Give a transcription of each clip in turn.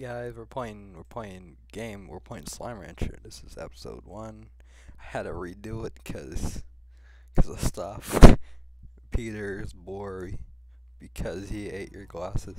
guys, we're playing we're playing game, we're playing Slime Rancher. This is episode one. I had to redo it because because of stuff. Peter's bored because he ate your glasses.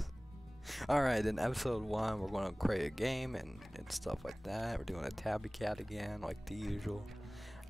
Alright, in episode one we're gonna create a game and, and stuff like that. We're doing a tabby cat again, like the usual.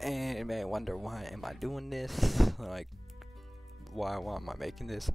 And you may wonder why am I doing this? Like why why am I making this?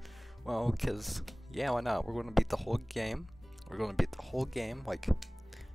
Well, because yeah, why not? We're gonna beat the whole game we're gonna beat the whole game, like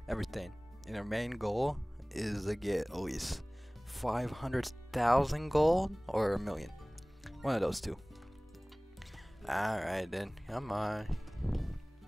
everything. And our main goal is to get at least 500,000 gold or a million. One of those two. Alright then, come on.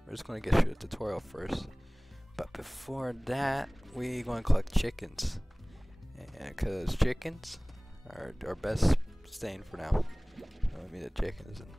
We're just gonna get through the tutorial first. But before that, we're gonna collect chickens. And cause chickens are our best stain for now. I mean the chickens and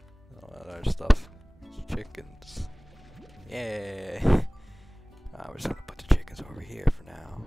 all that other stuff. Chickens. Yeah. Uh, we're just gonna put the chickens over here for now.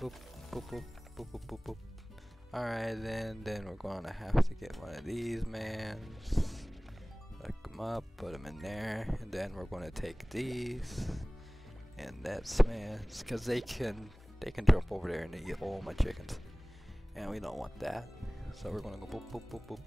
Boop, boop, boop, boop, boop, boop, boop. Alright, then, then we're gonna have to get one of these mans. Look them up, put them in there, and then we're gonna take these. And that's mans, cause they can, they can jump over there and eat all my chickens. And we don't want that. So we're gonna go boop, boop, boop, boop.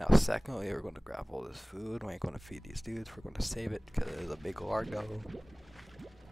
Now, secondly, we're going to grab all this food. We ain't going to feed these dudes. We're going to save it because there's a big largo.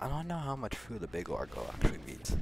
I don't know how much food a big largo actually needs.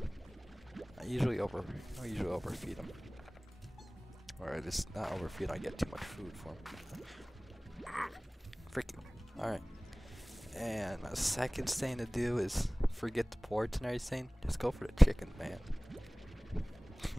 I usually over, I usually overfeed them. Or I just not overfeed. I get too much food for them. Freak you. All right. And the second thing to do is forget the plorts and everything. Just go for the chicken, man.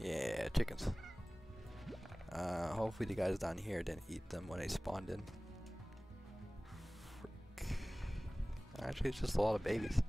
yeah, chickens. Uh, hopefully the guys down here didn't eat them when they spawned in. Frick. Actually, it's just a lot of babies.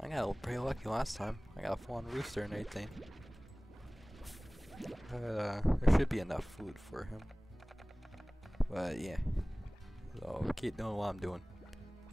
I got pretty lucky last time. I got a fawn rooster and everything. Uh, there should be enough food for him. But yeah. So keep doing what I'm doing.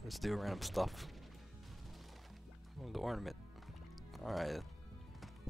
Let's do random stuff. Oh, the ornament. Alright.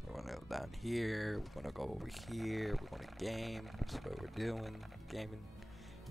We're gonna go down here. We're gonna go over here. We're gonna game. That's what we're doing. Gaming.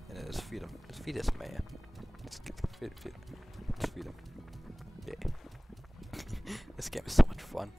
And then just feed him. Just feed this man. Just feed, feed. Just feed him. Yeah. this game is so much fun.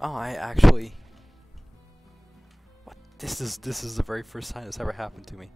Oh, I actually. What? This is this is the very first time this ever happened to me.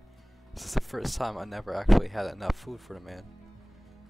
This is the first time I never actually had enough food for the man.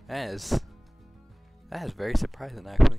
That is. That is very surprising, actually.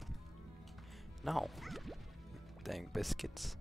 No. Dang biscuits.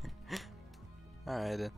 Alright then.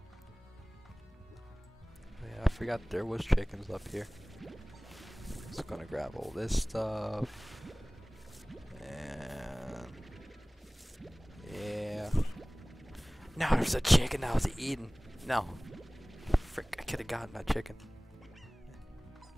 Oh, yeah, I forgot there was chickens up here. Just gonna grab all this stuff. And yeah. No, there's a chicken I was eating. No. Frick, I could have gotten that chicken.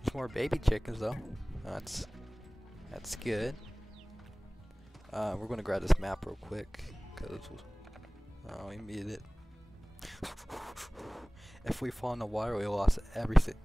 There's more baby chickens though. That's that's good. Uh, we're gonna grab this map real quick, cause oh, we need it. if we fall in the water, we lost everything.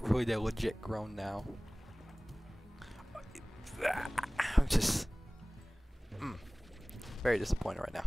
Really, they're legit grown now. I'm just mm, very disappointed right now.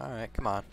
Alright, come on.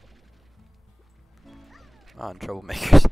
On, troublemakers.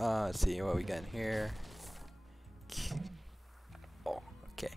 Uh, let's see what we got in here. Oh, okay.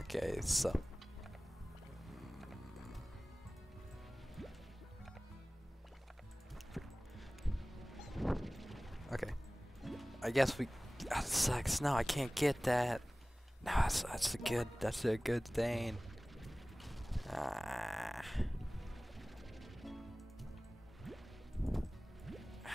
Okay, so. Okay. I guess we. That sucks. No, I can't get that. No, that's that's a good. That's a good thing. Ah.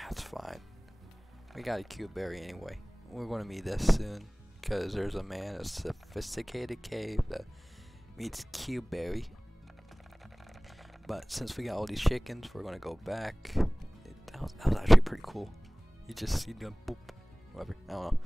That's fine. We got a Cuberry anyway. We're gonna meet this soon. Cause there's a man, a sophisticated cave that meets Cuberry. But since we got all these chickens, we're gonna go back. It, that, was, that was actually pretty cool. You just see them boop, whatever. I don't know.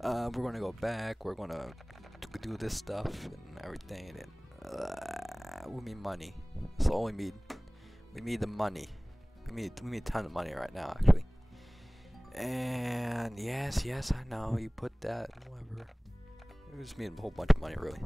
Uh, we're gonna go back. We're gonna do this stuff and everything. And we need money. That's all we need. We need the money. We need we need a ton of money right now, actually. And yes, yes, I know you put that. Whatever. It was me and a whole bunch of money, really.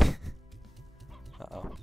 uh oh.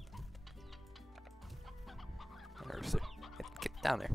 Get, get down there.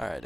Alright.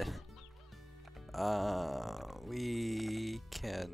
Uh, we can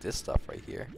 this stuff right here.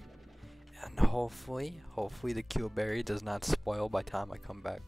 And hopefully, hopefully the Cuberry does not spoil by time I come back.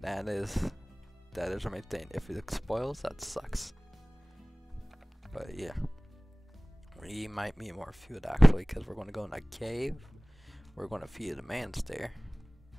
That is, that is my thing. If it spoils, that sucks. But yeah. We might need more food actually, because we're going to go in a cave. We're going to feed the man's there.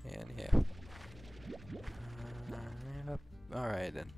And yeah. Uh, Alright then.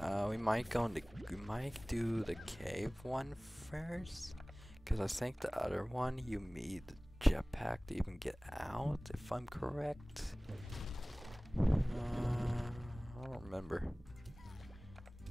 Uh, we might go into, we might do the cave one first. Because I think the other one, you need the jetpack to even get out, if I'm correct. Uh, I don't remember.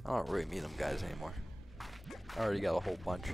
I don't really need them guys anymore. I already got a whole bunch.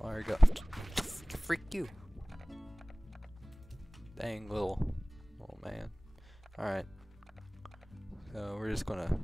I already got... Freak you! Dang little... Oh man. Alright. So we're just gonna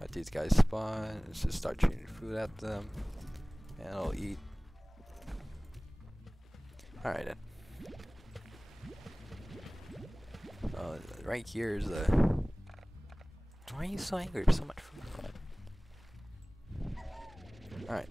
let these guys spawn. Let's just start shooting food at them. And I'll eat. Alright then. Uh, right here is the... Why are you so angry? There's so much food. Alright.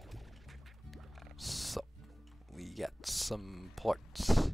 So, we got some plorts.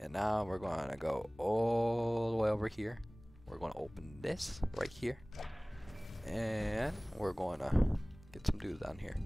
And now we're to go all the way over here. We're to open this right here. And we're going to get some dudes down here.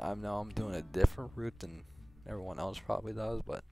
I know I'm doing a different route than everyone else probably does, but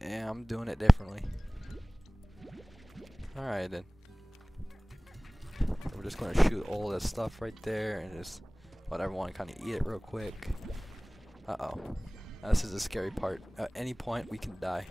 yeah, I'm doing it differently. Alright then. we're just gonna shoot all this stuff right there and just let everyone kind of eat it real quick. Uh oh. This is the scary part. At any point, we can die.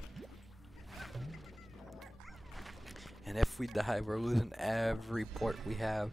And if we die, we're losing every plort we have.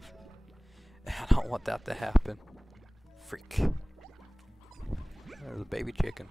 I don't want that to happen. Freak. There's a baby chicken.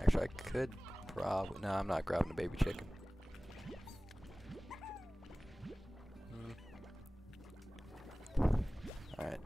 Actually, I could probably... No, I'm not grabbing the baby chicken. Mm. Alright.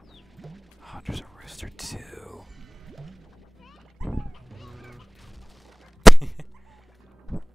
Oh, there's a rooster too.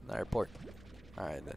Another plort. Alright then.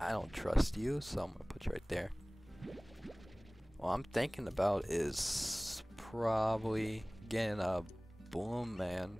I don't trust you, so I'm gonna put you right there. What I'm thinking about is probably getting a boom man.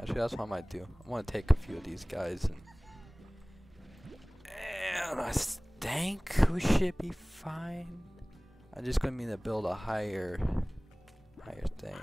Actually, that's what I might do. I want to take a few of these guys and and I think we should be fine. I'm just gonna need to build a higher, higher thing.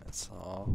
That's all.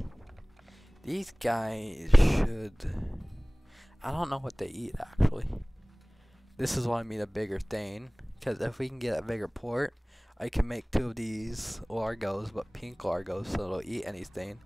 These guys should... I don't know what they eat, actually. This is why I mean a bigger thing. Because if we can get a bigger port, I can make two of these Largos, but pink Largos, so they'll eat anything.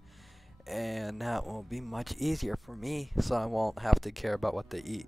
And that will be much easier for me, so I won't have to care about what they eat.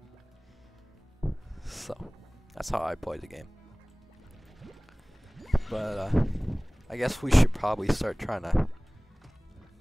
So, that's how I play the game. But, uh, I guess we should probably start trying to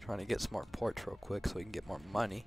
trying to get some more plorts real quick so we can get more money.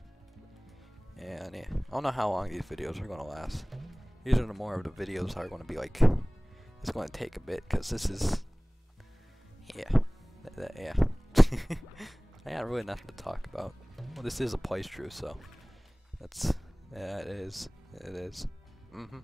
And yeah, I don't know how long these videos are going to last. These are the more of the videos that are going to be like, it's going to take a bit because this is, yeah, th th yeah. I got really nothing to talk about. Well, this is a playthrough, so that's, yeah, it is, it is. Mm-hmm.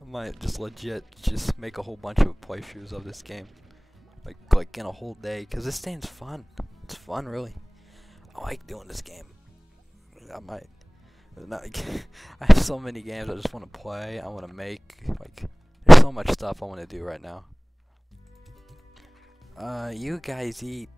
I might just legit just make a whole bunch of playthroughs of this game. Like, like in a whole day, because this game's fun. It's fun, really. I like doing this game. I might. Not, I have so many games I just want to play. I want to make. Like, there's so much stuff I want to do right now. Uh, you guys eat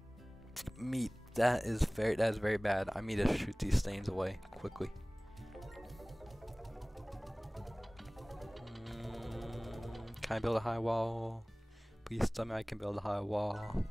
meat. That is very. That is very bad. I need to shoot these stains away quickly. Mm, can I build a high wall? Please tell me I can build a high wall.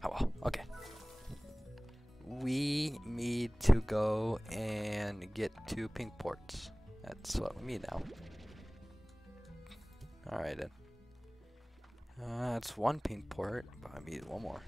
High wall. Okay we need to go and get two pink plorts. That's what we need now. Alright then. Uh, that's one pink plort, but I need one more.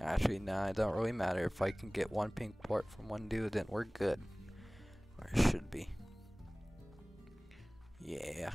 Actually, nah, it don't really matter. If I can get one pink plort from one dude, then we're good. Or should be. Yeah.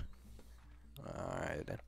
Alright then.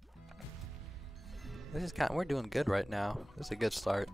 This is kind of, we're doing good right now. This is a good start.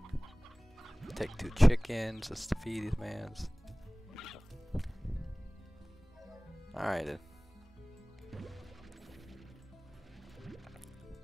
Take two chickens just to feed these mans. Alright then.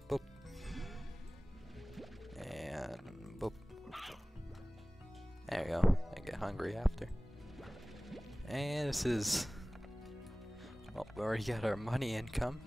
Boop. And boop. There we go. I get hungry after. And this is well, we already got our money income.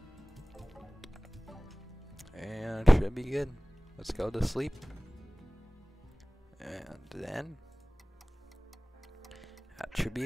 And should be good. Let's go to sleep. And then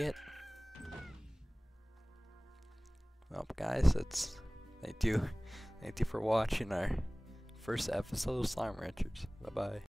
it. Well guys, that's thank you thank you for watching our first episode of Slime Ranchers. Bye bye.